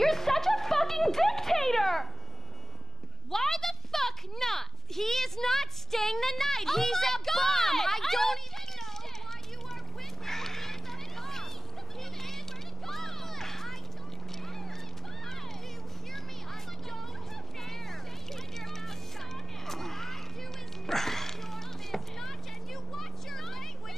You're such a fucking dictator! Why the fuck not? He is not staying the night. Oh He's a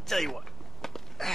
I tell you what.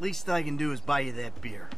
Least I can do is buy you that beer.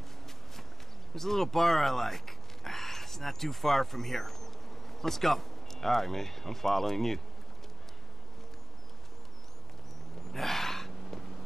There's a little bar I like. It's not too far from here. Let's go. All right, man. I'm following you.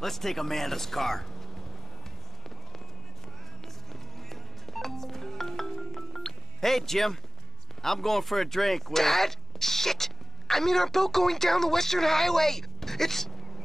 Let's take Amanda's car. Hey, Jim. I'm going for a drink with... Dad! Shit! I'm in our boat going down the Western Highway! It's...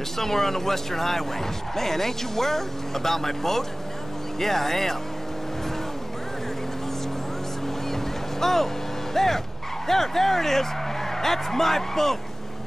They're somewhere on the Western Highway. Man, ain't you worried? About my boat? Yeah, I am. Oh! There! There, there it is! That's my boat!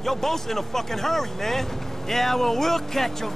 Your boat's in a fucking hurry, man. Yeah, well, we'll catch them.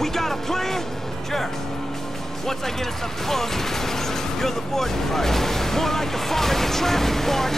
We got a plan? Sure. Once I get us up close, You're the boarding party. More like the following traffic party.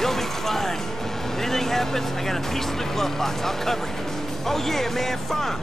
You'll be fine. If anything happens, I got a piece of the glove box. I'll cover you. Oh yeah, man, fine.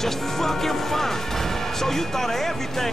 Just fucking fine. So you thought of everything.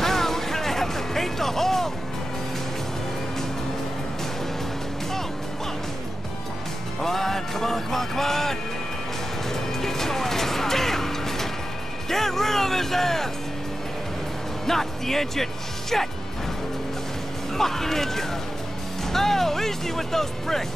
Ah, we're gonna have to paint the hole! Oh! Come on, come on, come on, come on! Damn! Get rid of his ass! Not the engine! Shit! The fucking engine! Oh, easy with those pricks!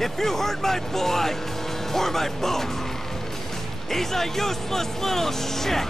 If you hurt my boy, or my boat, he's a useless little shit!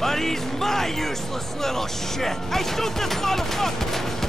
But he's my useless little shit! Hey, shoot this motherfucker!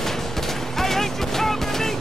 Hey, ain't you covering me?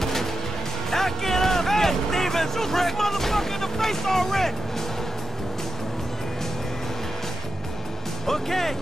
Back it up, Hey, you thieving shoot prick! this motherfucker in the face already! Okay,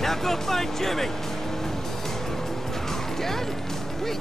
now go find Jimmy! Dad? Wait,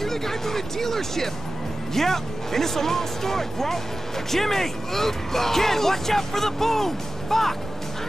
you're the guy from the dealership. Yep, and it's a long story, bro. Jimmy! Uh, Kid, watch out for the boom! Fuck!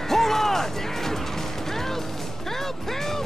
Hold on! Help! Help! Help!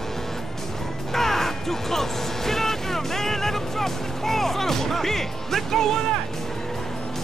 Ah, too close! Get under him, man. Let him drop in the car. Son of a bitch. Let go of that.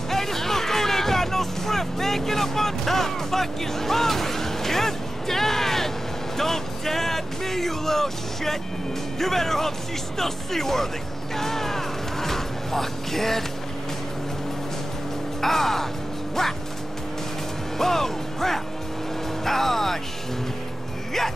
Hey, this little dude ain't got no strength, man. Get up on top. fuck is wrong with you, kid? Dad! Don't dad me, you little shit! You better hope she's still seaworthy! Fuck, kid. Ah, crap! Whoa, crap! Ah, shit!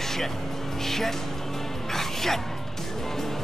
Shit, shit, shit!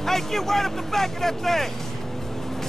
Hey, get right up the back of that thing.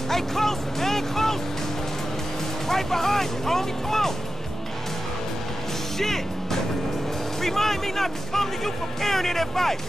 Hey, closer, man, closer. Right behind you, homie. Come on. Shit. Remind me not to come to you for parenting advice.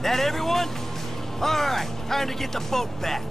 That everyone? All right, time to get the boat back.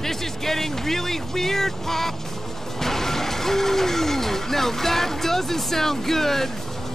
This is getting really weird, Pop. Ooh, now that doesn't sound good.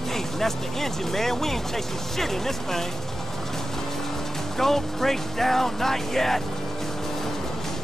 Hey, that's the engine, man. We ain't chasing shit in this thing. Don't break down, not yet.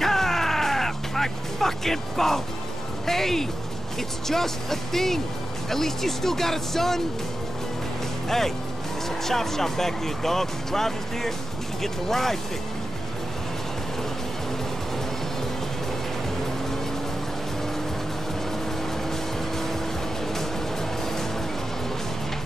Ah, my fucking boat! Hey, it's just a thing. At least you still got a son. Hey, it's a chop shop back there, dog. If you drive us there, we can get the ride fixed.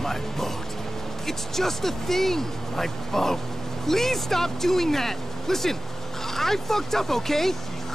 My boat. It's just a thing. My boat. Please stop doing that. Listen, I fucked up, okay?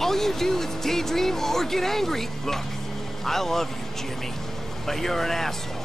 all you do is daydream or get angry. Look, I love you, Jimmy, but you're an asshole.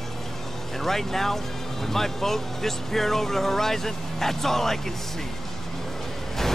And right now, with my boat disappearing over the horizon, that's all I can see.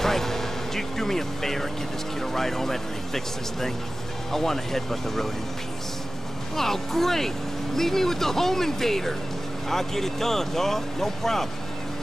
Frank, would you do me a favor and give this kid a ride home after they fix this thing? I want to headbutt the road in peace. Oh, great! Leave me with the home invader. I'll get it done, dog. No problem.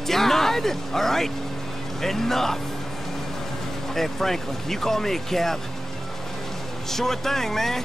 Dad! Enough, all right? Enough! Hey, Franklin, can you call me a cab? Sure thing, man.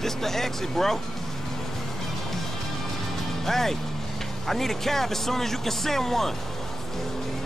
This the exit, bro. Hey, I need a cab as soon as you can send one.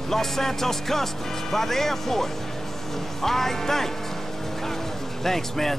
Los Santos Customs, by the airport. All right, thanks. Thanks, man.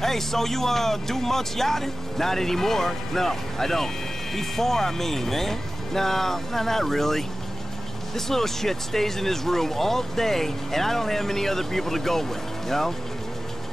Hey, so you, uh, do much yachting? Not anymore. No, I don't. Before, I mean, man. No, no, not really. This little shit stays in his room all day, and I don't have any other people to go with, you know?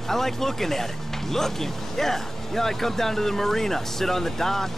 I like looking at it. Looking. Yeah, you know, I come down to the marina, sit on the dock,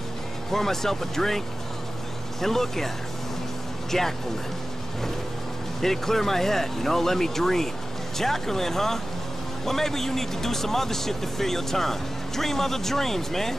pour myself a drink, and look at her. Jacqueline. It'd clear my head, you know, let me dream. Jacqueline, huh? Well, maybe you need to do some other shit to fill your time. Dream other dreams, man.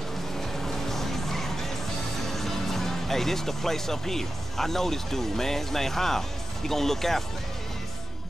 Hey, this the place up here. I know this dude, man. His name Hal. He gonna look after me.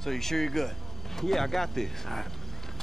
So you sure you're good? Yeah, I got this.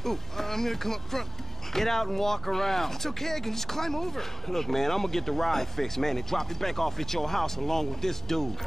Ooh, uh, I'm gonna come up front. Get out and walk around. It's okay, I can just climb over. Look, man, I'm gonna get the ride fixed, man, and drop it back off at your house along with this dude.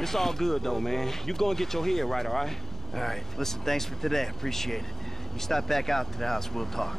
It's all good, though, man. You go and get your head right, all right? All right, listen, thanks for today. I appreciate it. You stop back out to the house, we'll talk.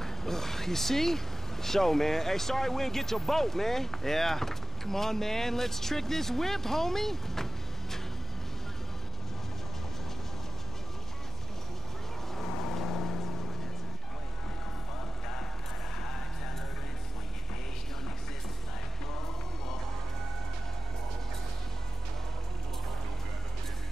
You see? Show, man. Hey, sorry we didn't get your boat, man. Yeah, Come on, man, let's trick this whip, homie.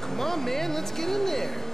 Come on, man, let's get in there.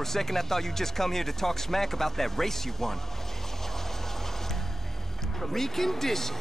For a second, I thought you'd just come here to talk smack about that race you won. Recondition.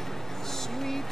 Sweet.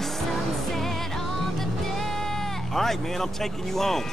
Sunset on the. All right, man, I'm taking you home.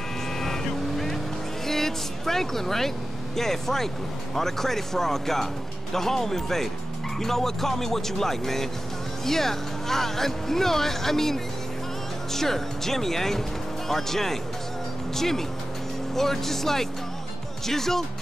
It's Franklin, right? Yeah, Franklin, or the credit fraud guy, the home invader. You know what? Call me what you like, man. Yeah, I, I, no, I, I mean, sure, Jimmy, ain't it? Or James? Jimmy. Or just like, Jizzle?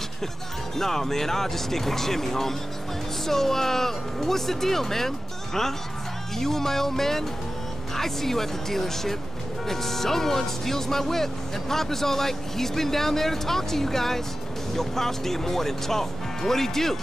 Nah, man, I'll just stick with Jimmy, homie. So, uh, what's the deal, man? Huh? You and my old man? I see you at the dealership. and someone steals my whip, and Papa's all like, he's been down there to talk to you guys. Your pops did more than talk. What'd he do?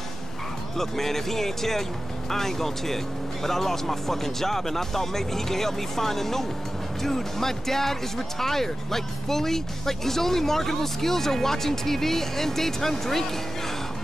Look, man, if he ain't tell you, I ain't gonna tell you. But I lost my fucking job, and I thought maybe he could help me find a new one. Dude, my dad is retired. Like, fully. Like, his only marketable skills are watching TV and daytime drinking.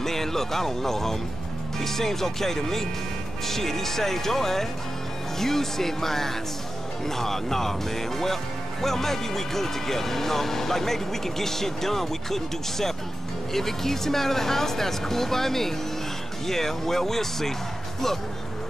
Man, look, I don't know, homie. He seems okay to me. Shit, he saved your ass. You saved my ass. Nah, nah, man. Well, well, maybe we good together, you know? Like, maybe we can get shit done we couldn't do separate. If it keeps him out of the house, that's cool by me. Yeah, well, we'll see. Look,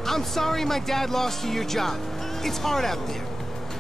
I'm sorry my dad lost you your job. It's hard out there.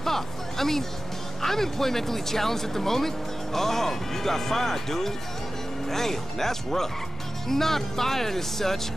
Huh, I mean, I'm employmentally challenged at the moment. Oh, you got fired, dude. Damn, that's rough. Not fired as such.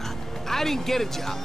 I, didn't get a job.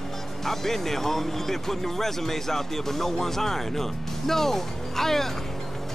I've been there, homie. You've been putting them resumes out there, but no one's hiring, huh? No, I, uh,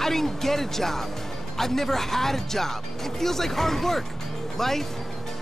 I didn't get a job. I've never had a job. It feels like hard work. Life,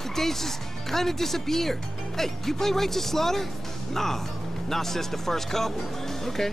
the days just kind of disappear. Hey, you play Righteous Slaughter? Nah, not since the first couple. Okay.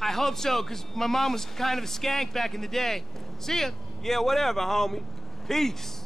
I, hope so, because my mom was kind of a skank back in the day. See ya. Yeah, whatever, homie. Peace.